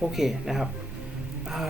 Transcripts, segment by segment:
โอเคนะครับ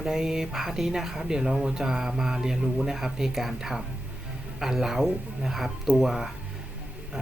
ในพาร์ทนี้นะครับ เดี๋ยวเราจะมาเรียนรู้นะครับในการทำอ่าเล้านะครับตัว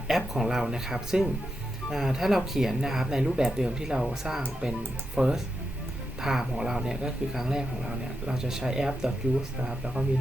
แอปของเรานะครับ ซึ่งถ้าเราเขียนนะครับในรูปแบบเดิมที่เราสร้างเป็น first time ของเราเนี่ยก็คือครั้งแรกของเราเนี่ยเราจะใช้แอป .use นะครับแล้วก็มี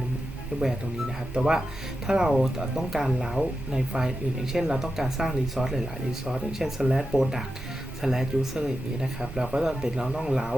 รูปแบบตรงนี้นะครับ แต่ว่าถ้าเราต้องการเล้าในไฟล์อื่นอย่างเช่น เราต้องการสร้าง resource หลายๆ resource อย่างเช่น slash product slash user อย่างนี้นะครับ เราก็จะเป็นเราต้องเล้า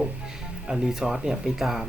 รีซอสเนี่ยไปตาม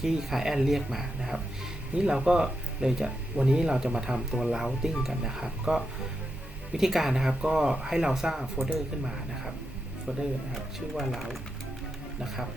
ที่คายแอนเรียกมานะครับ นี่เราก็เลยจะวันนี้เราจะมาทำตัว routing กันนะครับ ก็วิธีการนะครับก็ให้เราสร้างโฟลเดอร์ขึ้นมานะครับโฟลเดอร์นะครับชื่อว่า route นะครับ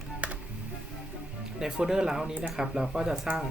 ในโฟลเดอร์ route นี้นะครับ เราก็จะสร้าง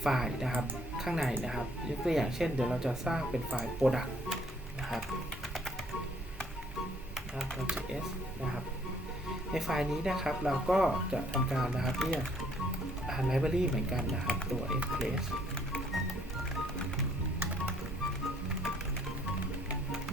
ไฟล์นะครับข้างในนะครับยกตัวอย่างเช่น เดี๋ยวเราจะสร้างเป็นไฟล์ product นะครับนะครับ .js นะครับ ในไฟล์นี้นะครับเราก็จะทำการนะครับเรียกอ่าน library เหมือนกันนะครับ ตัว express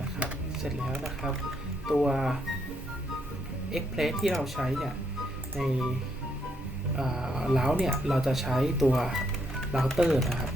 นะครับ เสร็จแล้วนะครับ ตัว express ที่เราใช้เนี่ย ในเล้าเนี่ยเราจะใช้ตัว router นะครับ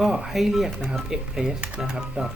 ก็ให้เรียกนะครับ express นะครับ dot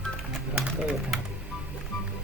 router นะครับ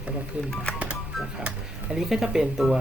ก็จะขึ้นมานะครับ อันนี้ก็จะเป็นตัว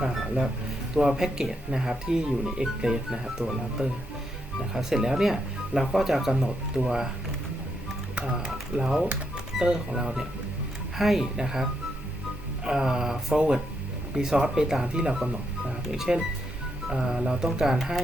อ่าแล้วตัวแพ็กเกจนะครับที่อยู่ใน express นะครับตัว router นะครับ เสร็จแล้วเนี่ยเราก็จะกำหนดตัว อ่า router ของเราเนี่ย ให้นะครับ forward resource ไปตามที่เรากำหนดนะครับอย่างเช่นอ่าเราต้องการให้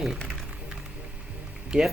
get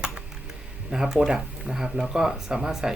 นะครับ product นะครับแล้วก็สามารถใส่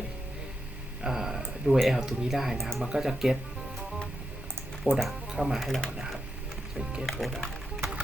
URL ตรงนี้ได้นะครับ มันก็จะ get product เข้ามาให้เรานะครับ เป็น get product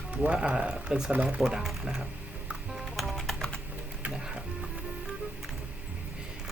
หรือว่าอ่าเป็น slash product นะครับนะครับ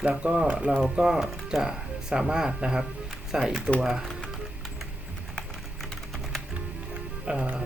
แล้วก็เราก็จะสามารถนะครับใส่ตัว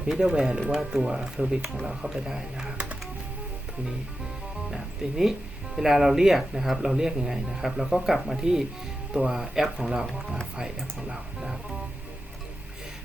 middleware หรือว่าตัว service ของเราเข้าไปได้นะครับตรงนี้นะทีนี้เวลาเราเรียกนะครับ เราเรียกยังไงนะครับ เราก็กลับมาที่ตัวแอปของเราไฟล์แอปของเรานะครับ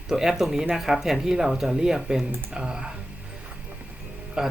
ตัวแอปตรงนี้นะครับ แทนที่เราจะเรียกเป็น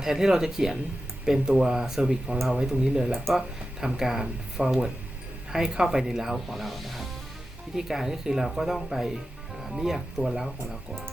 แทนที่เราจะเขียน เป็นตัวเซอร์วิสของเราไว้ตรงนี้เลย แล้วก็ทำการ forward ให้เข้าไปในเล้าของเรานะครับ วิธีการก็คือเราก็ต้องไปเรียกตัวเล้าของเราก่อน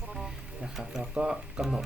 นะครับแล้วก็กำหนด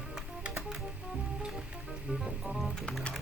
ที่ผมกำหนดเป็นเล้า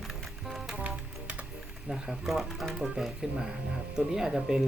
นะครับ ก็ตั้งตัวแปรขึ้นมานะครับ ตัวนี้อาจจะเป็น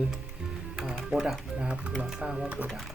โปรดักต์นะครับ เราสร้างว่าโปรดักต์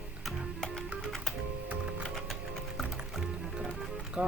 ก็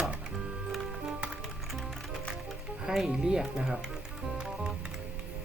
ให้เรียกนะครับ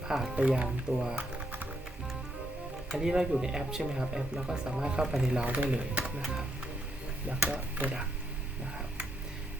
ผ่านไปยังตัว อันนี้เราอยู่ในแอปใช่ไหมครับแอปเราก็สามารถเข้าไปในเราได้เลยนะครับ แล้วก็โปรดักต์นะครับ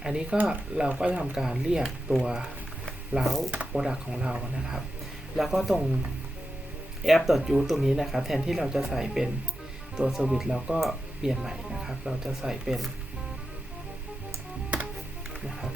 อันนี้ก็เราก็ทำการเรียกตัวเล้าโปรดักต์ของเรานะครับ แล้วก็ตรงแอป u ตรงนี้นะครับ แทนที่เราจะใส่เป็นตัวสวิตเราก็เปลี่ยนใหม่นะครับ เราจะใส่เป็นนะครับ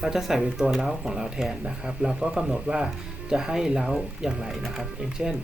เราจะใส่เป็นตัวเล้าของเราแทนนะครับ เราก็กำหนดว่าจะให้เล้าอย่างไรนะครับ อย่างเช่น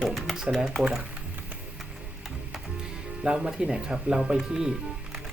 ผม slash product เรามาที่ไหนครับ เราไปที่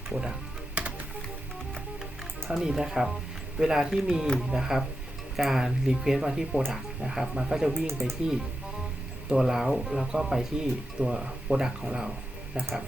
product เท่านี้นะครับ เวลาที่มีนะครับการ request มาที่ product นะครับ มันก็จะวิ่งไปที่ตัวเล้าแล้วก็ไปที่ตัว product ของเรานะครับ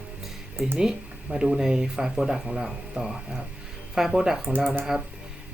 ทีนี้มาดูในไฟล์ product ของเราต่อนะครับ ไฟล์ product ของเรานะครับ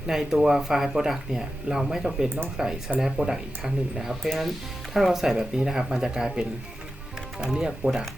ในตัวไฟล์ product เนี่ย เราไม่จำเป็นต้องใส่ slash product อีกครั้งหนึ่งนะครับ เพราะฉะนั้นถ้าเราใส่แบบนี้นะครับ มันจะกลายเป็นการเรียก product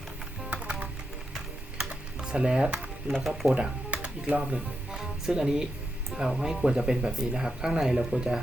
slash แล้วก็ product อีกรอบหนึ่ง ซึ่งอันนี้เราไม่ควรจะเป็นแบบนี้นะครับ ข้างในเราควรจะ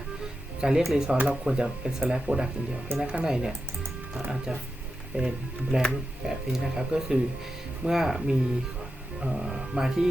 การเรียก resource เราควรจะเป็น slash product อย่างเดียว เพราะฉะนั้นข้างในเนี่ยอาจจะเป็น blank แบบนี้นะครับ ก็คือเมื่อมีออมาที่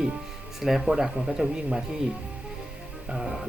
slash product มันก็จะวิ่งมาที่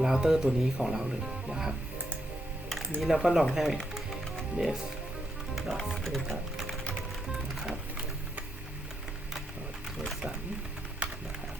เราเตอร์ตัวนี้ของเราเลยนะครับ นี้เราก็ลองให้ yes dot product นะครับ json นะครับ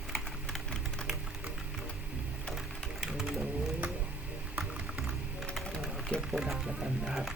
เก็บโปรดักต์แล้วกันนะครับ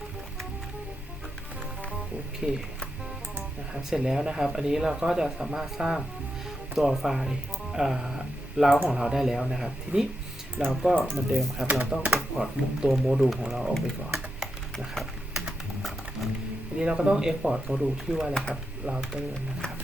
โอเคนะครับ เสร็จแล้วนะครับ อันนี้เราก็จะสามารถสร้างตัวไฟล์ เล้าของเราได้แล้วนะครับ ทีนี้เราก็เหมือนเดิมครับ เราต้อง export ตัวโมดูลของเราออกไปก่อนนะครับ ทีนี้เราก็ต้อง export โมดูลที่ว่าอะไรครับ router นะครับ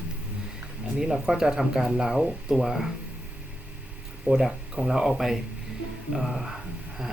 อันนี้เราก็จะทำการเล้าตัว Product ของเราออกไปหา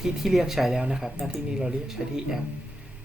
ที่ที่เรียกใช้แล้วนะครับ หน้าที่นี้เราเรียกใช้ที่แอป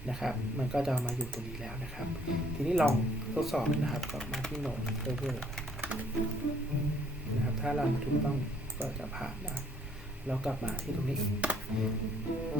นะครับ มันก็จะมาอยู่ตรงนี้แล้วนะครับ ทีนี้ลองทดสอบนะครับกลับมาที่โหนดเซิร์ฟเวอร์ นะครับ ถ้าเราถูกต้องก็จะผ่านนะครับแล้วกลับมาที่ตรงนี้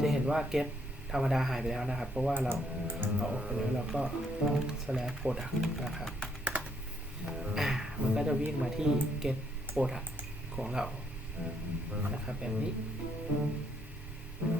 จะเห็นว่า get ธรรมดาหายไปแล้วนะครับ เพราะว่าเราเอาออกไปแล้วเราก็ต้อง slash product นะครับ มันก็จะวิ่งมาที่ get product ของเรา นะครับ แบบนี้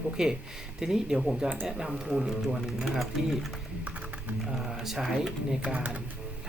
โอเค ทีนี้เดี๋ยวผมจะแนะนำทูลอีกตัวหนึ่งนะครับที่ใช้ในการ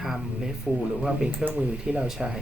ทำเลฟูหรือว่าเป็นเครื่องมือที่เราใช้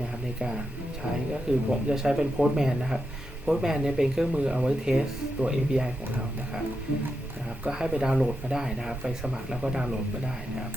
นะครับในการใช้ก็คือผมจะใช้เป็น Postman นะครับ Postman เนี่ยเป็นเครื่องมือเอาไว้เทสตัว API ของเรานะครับนะครับ ก็ให้ไปดาวน์โหลดมาได้นะครับ ไปสมัครแล้วก็ดาวน์โหลดมาได้นะครับ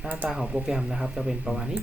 หน้าตาของโปรแกรมนะครับ จะเป็นประมาณนี้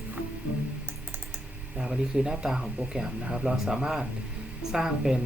นะครับอันนี้คือหน้าตาของโปรแกรมนะครับ เราสามารถสร้างเป็น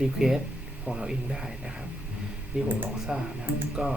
Request ของเราเองได้นะครับนี่ผมลองสร้างนะครับก็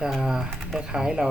จะคล้ายๆเรา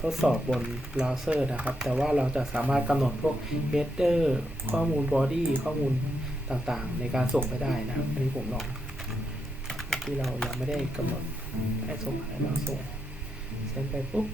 ทดสอบบนเบราว์เซอร์นะครับ แต่ว่าเราจะสามารถกำหนดพวก header ข้อมูล body ข้อมูลต่างๆ ในการส่งไปได้นะครับ อันนี้ผมลอง ที่เรายังไม่ได้กำหนดให้ส่งอะไรเราส่งเซ็นไปปุ๊บ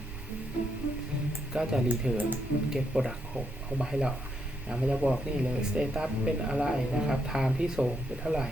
ก็จะรีเทิร์นเก็บโปรดักต์ออกมาให้เรานะมันจะบอกนี่เลยสเตตัสเป็นอะไรนะครับไทม์ที่ส่งเป็นเท่าไหร่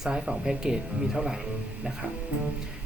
ไซส์ของแพ็กเกจมีเท่าไหร่นะครับ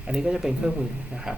อันนี้ก็จะเป็นเครื่องมือนะครับ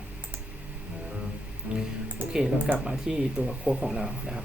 โอเคเรากลับมาที่ตัวโค้ดของเรานะครับ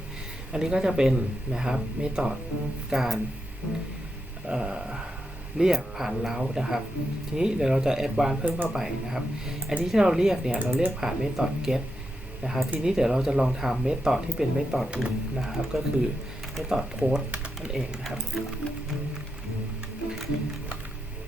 อันนี้ก็จะเป็นนะครับเมธอดการเเรียกผ่านเล้านะครับ ทีนี้เดี๋ยวเราจะแอดวานเพิ่มเข้าไปนะครับ อันนี้ที่เราเรียกเนี่ยเราเรียกผ่านเมธอด get นะครับ ทีนี้เดี๋ยวเราจะลองทำเมธอดที่เป็นเมธอดอื่นนะครับ ก็คือเมธอดโพสนั่นเองนะครับ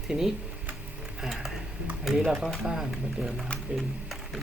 ทีนี้อันนี้เราก็สร้างเหมือนเดิมนะครับเป็น โอ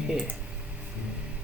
เค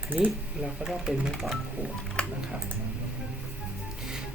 อันนี้เราก็ต้องเป็นเมธอดโค้ดนะครับ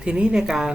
ทีนี้ในการ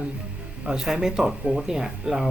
ใช้เมธอดโค้ดเนี่ย เรา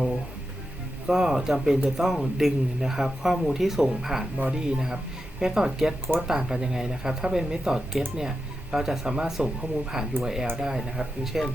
ก็จำเป็นจะต้องดึงนะครับ ข้อมูลที่ส่งผ่านบอดี้นะครับเมธอด get โค้ดต่างกันยังไงนะครับ ถ้าเป็นเมธอด get เนี่ย เราจะสามารถส่งข้อมูลผ่าน URL ได้นะครับเช่น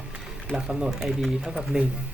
เรากำหนด ID เท่ากับ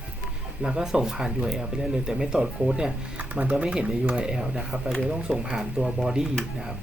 1 แล้วก็ส่งผ่าน URL ไปได้เลย แต่เมธอดโค้ดเนี่ย มันจะไม่เห็นใน URL นะครับ เราจะต้องส่งผ่านตัว body นะครับ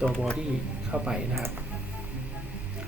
ตัว body เข้าไปนะครับ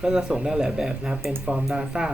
ก็จะส่งได้หลายแบบนะครับ เป็น form data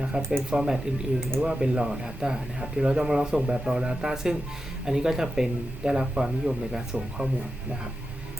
นะครับเป็น format อื่นๆ หรือว่าเป็น raw data นะครับเดี๋ยวเราจะมาลองส่งแบบ raw data ซึ่งอันนี้ก็จะเป็นได้รับความนิยมในการส่งข้อมูลนะครับ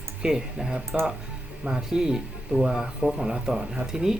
โอเคนะครับก็มาที่ตัวโค้ดของเราต่อนะครับทีนี้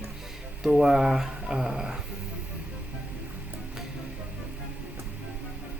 ตัว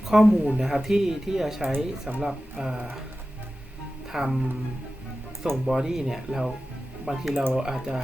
ข้อมูลนะครับที่ที่จะใช้สำหรับทำส่งบอดี้เนี่ยเราบางทีเราอาจจะ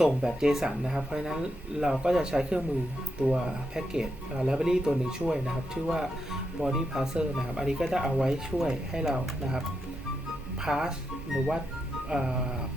ส่งแบบ JSON นะครับ เพราะฉะนั้นเราก็จะใช้เครื่องมือตัวแพ็กเกจอ่อ library ตัวหนึ่งช่วยนะครับ ชื่อว่า body parser นะครับ อันนี้ก็จะเอาไว้ช่วยให้เรานะครับ pass หรือว่า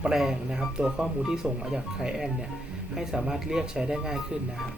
แปลงนะครับ ตัวข้อมูลที่ส่งมาจาก client เนี่ย ให้สามารถเรียกใช้ได้ง่ายขึ้นนะครับ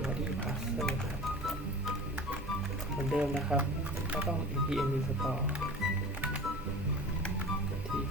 body parser ครับเหมือนเดิมนะครับ ก็ต้อง npm install ที่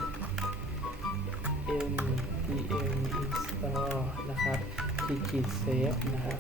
npm install นะครับขีดขีด save นะครับ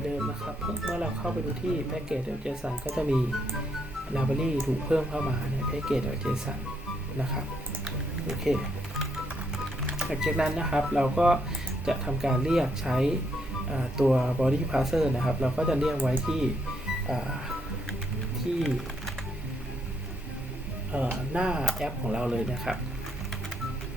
เดิมนะครับ เมื่อเราเข้าไปดูที่แพ็กเกจ JSON ก็จะมี library ถูกเพิ่มเข้ามาในแพ็กเกจ JSON นะครับ โอเค หลังจากนั้นนะครับเราก็จะทำการเรียกใช้ตัว body parser นะครับ เราก็จะเรียกไว้ที่ ที่หน้าแอปของเราเลยนะครับ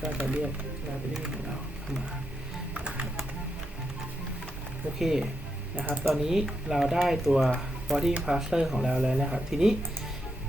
ก็จะเรียก library ของเราเข้ามาโอเคนะครับ ตอนนี้เราได้ตัว body parser ของเราแล้วนะครับ ทีนี้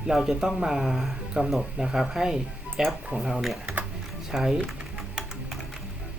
เราจะต้องมากำหนดนะครับให้แอปของเราเนี่ย ใช้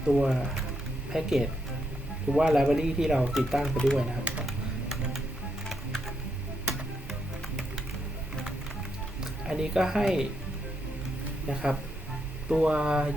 ตัว แพ็กเกจหรือว่า library ที่เราติดตั้งไปด้วยนะครับ อันนี้ก็ให้นะครับตัว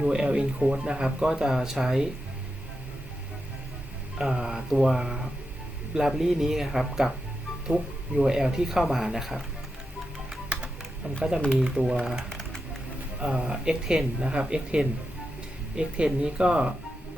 URL encode นะครับก็จะใช้ตัว library นี้นะครับกับทุก URL ที่เข้ามานะครับ มันก็จะมีตัวเอ่อ x10 นะครับ x10 x10 นี้ก็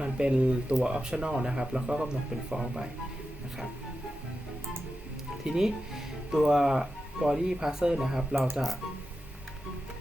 มันเป็นตัว optional นะครับ แล้วก็กำหนดเป็น false ไปนะครับ ทีนี้ตัว body parser นะครับ เราจะ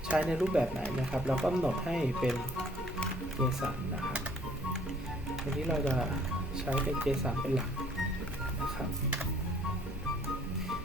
ใช้ในรูปแบบไหนนะครับ เราก็กำหนดให้เป็น JSON นะครับทีนี้เราจะใช้เป็น JSON เป็นหลักนะครับ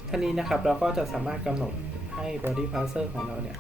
ท่านี้นะครับเราก็จะสามารถกำหนดให้ body parser ของเราเนี่ย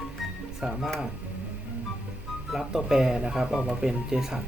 สามารถรับตัวแปรนะครับ ออกมาเป็น JSON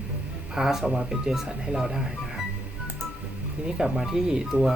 pass ออกมาเป็น JSON ให้เราได้นะครับ ทีนี้กลับมาที่ตัว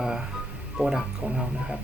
Product ของเรานะครับ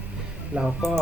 เราก็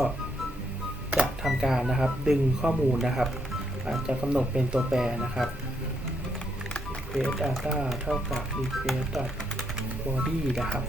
จะทำการนะครับดึงข้อมูลนะครับอาจจะกำหนดเป็นตัวแปรนะครับ request data เท่ากับ request body นะครับ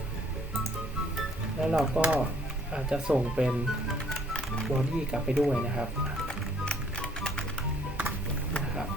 แล้วเราก็อาจจะส่งเป็น body กลับไปด้วยนะครับนะครับ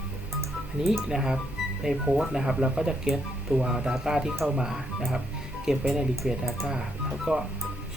อันนี้นะครับ ในโพสต์นะครับ เราก็จะเก็บตัว Data ที่เข้ามานะครับ เก็บไว้ใน request data แล้วก็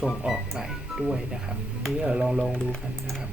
ส่งออกไปด้วยนะครับนี่เราลองลองดูกันนะครับ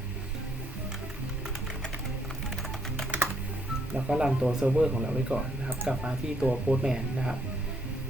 แล้วก็รันตัวเซิร์ฟเวอร์ของเราไว้ก่อนนะครับ กลับมาที่ตัว Postman นะครับ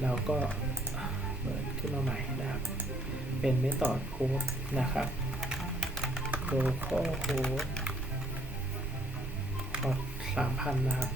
เราก็เปิดขึ้นมาใหม่นะครับ เป็น Method Post นะครับ local host พอร์ต3,000นะครับ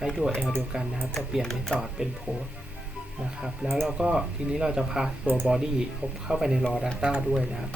ช้ตัว L เดียวกันนะครับแต่เปลี่ยน Method เป็น Post นะครับ แล้วเราก็ทีนี้เราจะพาตัว body เข้าไปใน raw data ด้วยนะครับ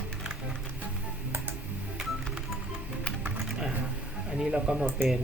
อันนี้เรากำหนดเป็น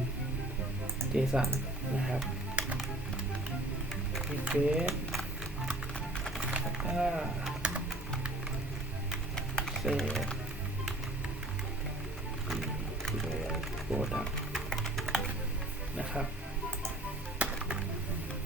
JSON นะครับ request data set product นะครับ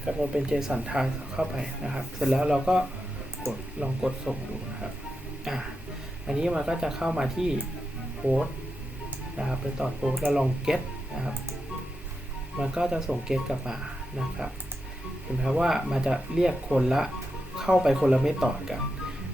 กำหนดเป็น JSON ทางเข้าไปนะครับ เสร็จแล้วเราก็กดลองกดส่งดูนะครับอ่าอันนี้มันก็จะเข้ามาที่โพสนะครับไปต่อโพสแล้วลอง get นะครับมันก็จะส่ง get กลับมานะครับ เห็นไหมครับว่ามันจะเรียกคนละเข้าไปคนละไม่ต่อกัน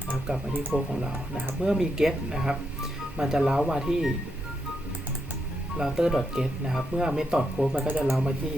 นะครับกลับมาที่โค้ดของเรานะครับ เมื่อมี get นะครับ มันจะเล้ามาที่ router.get นะครับ เมื่อไม่ตอดโค้ดมันก็จะเล้ามาที่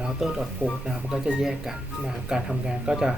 router.post นะครับมันก็จะแยกกันนะครับการทำงานก็จะ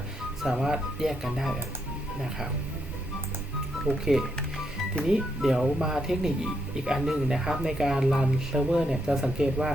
สามารถแยกกันได้นะครับโอเค ทีนี้เดี๋ยวมาเทคนิคอีกอีกอันหนึงนะครับ ในการรันเซิร์ฟเวอร์เนี่ยจะสังเกตว่า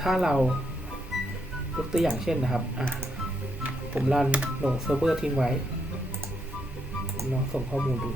ถ้าเรายกตัวอย่างเช่นนะครับอะผมรันโหลดเซิร์ฟเวอร์ทิ้งไว้ลองส่งข้อมูลดู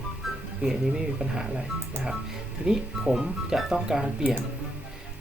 โอเคอันนี้ไม่มีปัญหาอะไรนะครับ ทีนี้ผมจะต้องการเปลี่ยน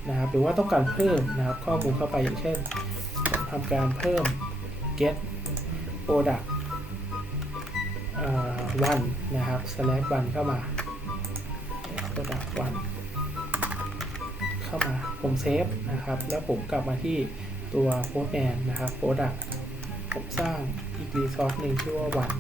นะครับ หรือว่าต้องการเพิ่มนะครับ ข้อมูลเข้าไปอย่างเช่นผมทำการเพิ่ม get product วันนะครับ slash วันเข้ามา product วันเข้ามา ผมเซฟนะครับ แล้วผมกลับมาที่ตัว postman นะครับ product ผมสร้างอีก resource หนึ่งชื่อว่าวัน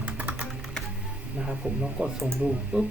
นะครับ ผมลองกดส่งดูปุ๊บ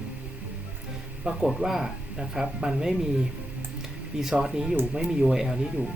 ปรากฏว่านะครับ มันไม่มี resource นี้อยู่ไม่มี URL นี้อยู่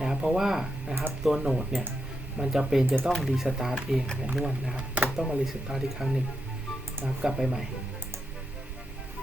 นะเพราะว่านะครับตัวโนดเนี่ยมันจะเป็นจะต้องรีสตาร์ทเองแมนนวลนะครับผมต้องมารีสตาร์ทอีกครั้งหนึ่งนะครับกลับไปใหม่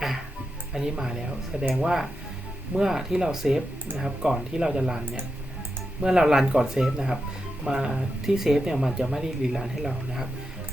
อะอันนี้มาแล้วแสดงว่าเมื่อที่เราเซฟนะครับก่อนที่เราจะรันเนี่ยเมื่อเรารันก่อนเซฟนะครับมาที่เซฟเนี่ยมันจะไม่ได้รีรันให้เรานะครับ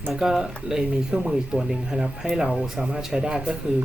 มันก็เลยมีเครื่องมืออีกตัวหนึ่งนะครับ ให้เราสามารถใช้ได้ก็คือ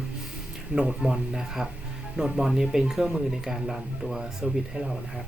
Node Mon นะครับ โนดบอลนี้เป็นเครื่องมือในการรันตัวเซอร์วิสให้เรานะครับ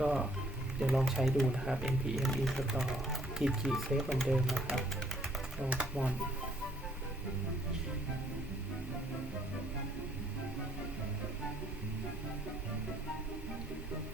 ก็เดี๋ยวลองใช้ดูนะครับ npm install ขีดขีดเซฟเหมือนเดิมนะครับโนดบอล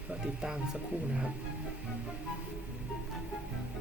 ก็ติดตั้งสักครู่นะครับ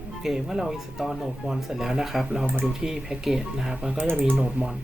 โอเคเมื่อเรา install Node Mon เสร็จแล้วนะครับ เรามาดูที่แพ็กเกจนะครับ มันก็จะมี Node Mon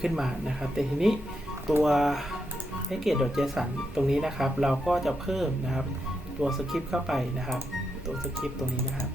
ขึ้นมานะครับ แต่ทีนี้ตัว แพ็กเกจ .json ตรงนี้นะครับ เราก็จะเพิ่มนะครับ ตัวสคริปต์เข้าไปนะครับ ตัวสคริปต์ตรงนี้นะครับ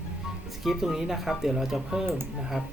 สคริปต์ตรงนี้นะครับ เดี๋ยวเราจะเพิ่มนะครับ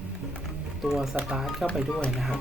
ตัว start เข้าไปด้วยนะครับ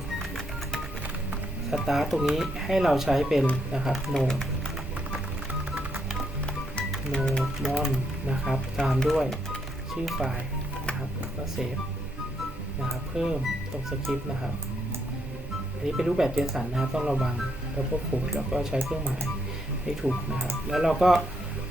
start ตรงนี้ให้เราใช้เป็นนะครับ node node mon นะครับ ตามด้วยชื่อไฟล์นะครับแล้วก็เซฟนะครับ เพิ่มตรงสคริปต์นะครับ นนี้เป็นรูปแบบ JSON นนะครับต้องระวังแล้วพวกโค้ดแล้วก็ใช้เครื่องหมายให้ถูกนะครับ แล้วเราก็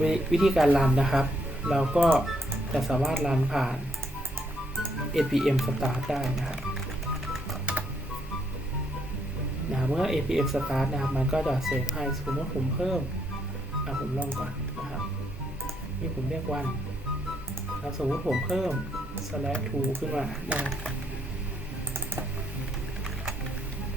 วิวิธีการรันนะครับ เราก็จะสามารถรันผ่าน npm start ได้นะครับนะเมื่อ npm start นะครับมันก็จะเซฟให้สมมติว่าผมเพิ่มเอะผมลองก่อนนะครับนี่ผมเรียกวันครับสมมติผมเพิ่ม slash to ขึ้นมานะครับ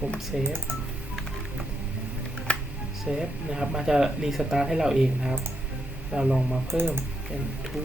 ผมเซฟเซฟนะครับมันจะรีสตาร์ทให้เราเองนะครับ เราลองมาเพิ่มเป็นทู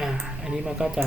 อ่าอันนี้มันก็จะ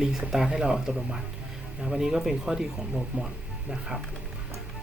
รีสตาร์ทให้เราอัตโนมัตินะวันนี้ก็เป็นข้อดีของ Node Mod นะครับ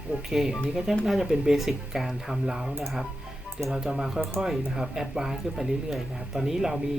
โอเค อันนี้ก็จะน่าจะเป็นเบสิกการทำเล้านะครับ เดี๋ยวเราจะมาค่อยๆนะครับแอดวานซ์ขึ้นไปเรื่อยๆนะครับ ตอนนี้เรามี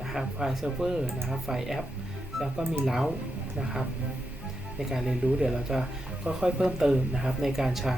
นะครับไฟล์เซิร์ฟเวอร์นะครับไฟล์แอป แล้วก็มีเล้านะครับ ในการเรียนรู้เดี๋ยวเราจะค่อยๆเพิ่มเติมนะครับ ในการใช้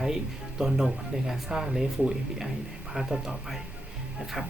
ตัวโนดในการสร้าง RESTful API ในพาร์ทต่อๆไปนะครับ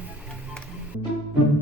thank you